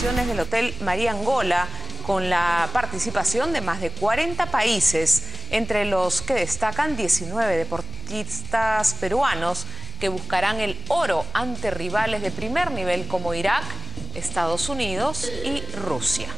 del Hotel María Angola con la participación de más de 40 países, entre los que destacan 19 deportistas peruanos que buscarán el oro ante rivales de primer nivel como Irak, Estados Unidos y Rusia.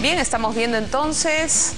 Bien, estamos viendo entonces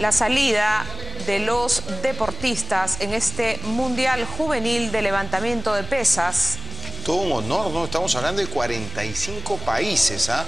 la salida de los deportistas en este Mundial Juvenil de Levantamiento de Pesas. Todo un honor, ¿no? Estamos hablando de 45 países, ¿ah?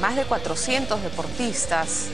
Más de 400 deportistas.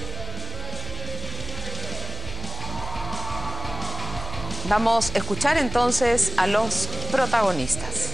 Vamos a escuchar entonces a los protagonistas.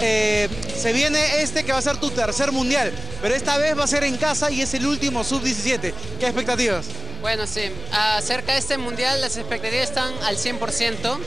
Eh, se viene este que va a ser tu tercer mundial, pero esta vez va a ser en casa y es el último sub-17. ¿Qué expectativas? Bueno, sí, acerca de este mundial las expectativas están al 100%.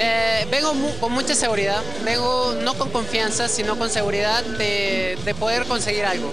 Eh, vengo con mucha seguridad, vengo no con confianza, sino con seguridad de, de poder conseguir algo.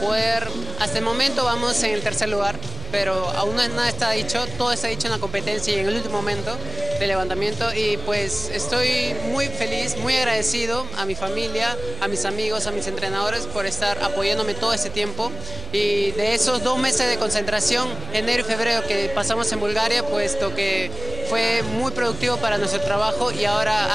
Poder, hasta el momento vamos en el tercer lugar, pero aún no nada está dicho, todo está dicho en la competencia y en el último momento de levantamiento y pues estoy muy feliz, muy agradecido a mi familia, a mis amigos, a mis entrenadores por estar apoyándome todo ese tiempo y de esos dos meses de concentración, enero y febrero que pasamos en Bulgaria, puesto que fue muy productivo para nuestro trabajo y ahora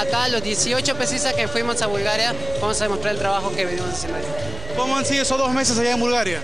acá los 18 pesistas que fuimos a Bulgaria vamos a demostrar el trabajo que venimos haciendo. ¿Cómo han sido esos dos meses allá en Bulgaria?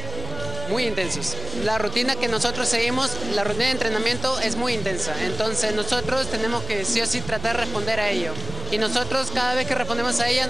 Muy intensos. La rutina que nosotros seguimos, la rutina de entrenamiento es muy intensa, entonces nosotros tenemos que sí o sí tratar de responder a ello. Y nosotros cada vez que respondemos a ella,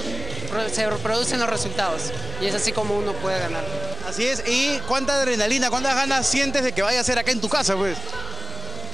se producen los resultados. Y es así como uno puede ganar. Así es, ¿y cuánta adrenalina, cuántas ganas sientes de que vaya a ser acá en tu casa, pues?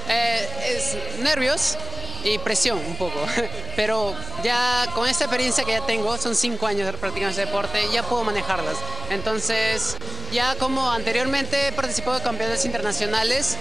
Eh, es nervios, y presión un poco. Pero ya con esta experiencia que ya tengo, son cinco años practicando ese deporte, ya puedo manejarlas. Entonces, ya como anteriormente he participado de campeonatos internacionales,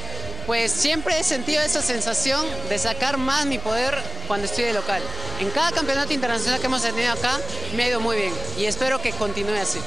pues siempre he sentido esa sensación de sacar más mi poder cuando estoy de local. En cada campeonato internacional que hemos tenido acá me ha ido muy bien y espero que continúe así.